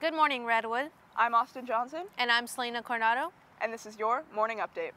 Good morning, Redwood. I'm Austin Johnson, And I'm Selena Coronado. and this is your morning update.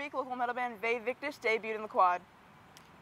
Week, local metal band Ve Victus debuted in the quad.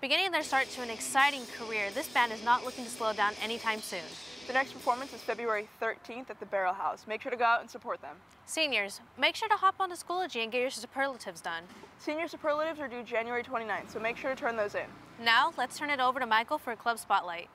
Beginning their start to an exciting career, this band is not looking to slow down anytime soon. The next performance is February 13th at the Barrel House. Make sure to go out and support them. Seniors, make sure to hop onto Schoology and get your superlatives done. Senior superlatives are due January 29th, so make sure to turn those in. Now, let's turn it over to Michael for a club spotlight.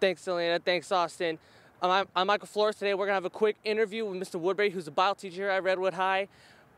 Thanks, Selena. Thanks, Austin. Um, I'm, I'm Michael Flores. Today, we're going to have a quick interview with Mr. Woodbury, who's a bio teacher at Redwood High.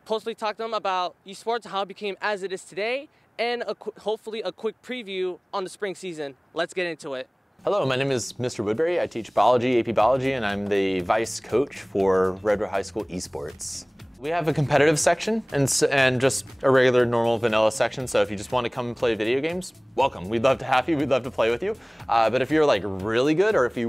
Postally talk to them about esports, how it became as it is today, and a, qu- hopefully a quick preview on the spring season. Let's get into it. Hello, my name is Mr. Woodbury. I teach biology, AP biology, and I'm the vice coach for Redwood High School esports. We have a competitive section and, and just a regular, normal, vanilla section. So if you just want to come and play video games, welcome. We'd love to have you. We'd love to play with you. Uh, but if you're like really good, or if you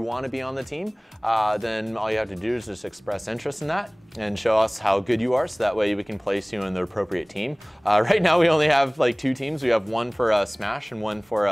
want to be on the team, uh, then all you have to do is just express interest in that and show us how good you are. So that way we can place you in the appropriate team. Uh, right now we only have like two teams. We have one for uh, Smash and one for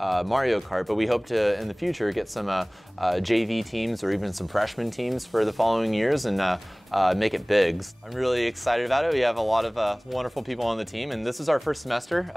uh, Mario Kart, but we hope to in the future get some uh, uh, JV teams or even some freshman teams for the following years and uh, uh, make it big. I'm really excited about it. We have a lot of uh, wonderful people on the team, and this is our first semester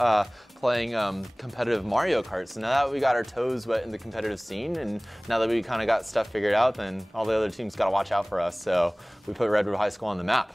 playing um, competitive Mario Kart. So now that we got our toes wet in the competitive scene, and now that we kind of got stuff figured out, then all the other teams got to watch out for us. So we put Redwood High School on the map.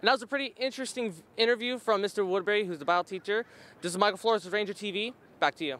And that was a pretty interesting interview from Mr. Woodbury, who's the bio teacher. This is Michael Flores with Ranger TV. Back to you.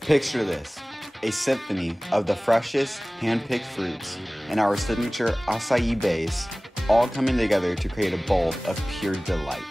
Picture this a symphony of the freshest hand picked fruits and our signature acai base all coming together to create a bowl of pure delight.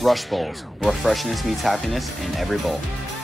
Rush Bowls, where freshness meets happiness in every bowl.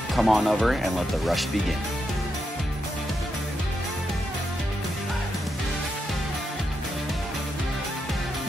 Come on over and let the rush begin.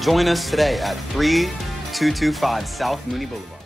Join us today at 3225 South Mooney Boulevard.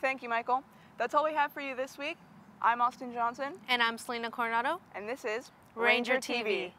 Thank you, Michael. That's all we have for you this week. I'm Austin Johnson, And I'm Selena Coronado. and this is Ranger TV.